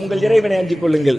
உங்கள் இறைவனை அஞ்சிக் கொள்ளுங்கள்.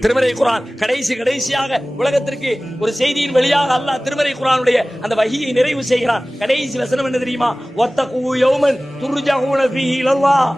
திருமறை குரான் கடைசி கடைசியாக உலகத்திற்கு ஒரு செய்தியின் வழியாக அல்லாஹ் திருமறை குரானுடைய அந்த வகையை நிறைவு செய்கிறான். கடைசி வசனம் என்ன தெரியுமா? ஒத்தகு யௌமன் துர்ஜகுன ஃபீஹி இலல்லாஹ்.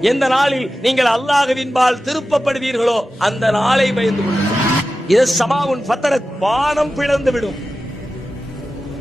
எந்த நாளில் நீங்கள் அல்லாஹ்வின்பால் திருப்பப்படுவீர்களோ அந்த நாளை பயந்து கொள்ளுங்கள். இது சமாவுன் பத்தரத் வானம் பிளந்து விடும்.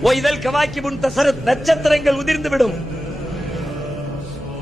ஒய்தல் கவாக்கிபுன் தசரத் நட்சத்திரங்கள் உதிர்ந்து விடும்.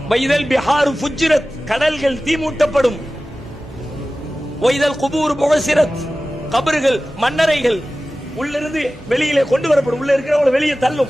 வைதல் பிஹாரு ஃபுஜ்ரத் கடல்கள் தீமூட்டப்படும். ஒய்தல் குபூர் புகசிரத் கபறுகள் மன்னரைகள் உள்ளிருந்து வெளியிலே கொண்டு வரப்படும். உள்ள இருக்கிறவங்களை வெளியே தள்ளும்.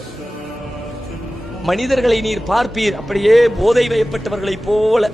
மனிதர்களை நீர் பார்ப்பீர். அப்படியே போதை வயப்பட்டவர்களை போல.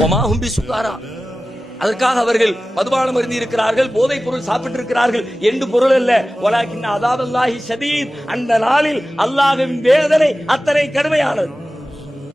ஒமாஹும் சுகாரா. அதற்காக அவர்கள் மதுபானம் அருந்தி இருக்கிறார்கள் போதைப் பொருள் சாப்பிட்டு இருக்கிறார்கள் என்று பொருள் அல்ல. வலாக்கின் அதாவது அந்த நாளில் அல்லாஹின் வேதனை அத்தனை கடுமையானது.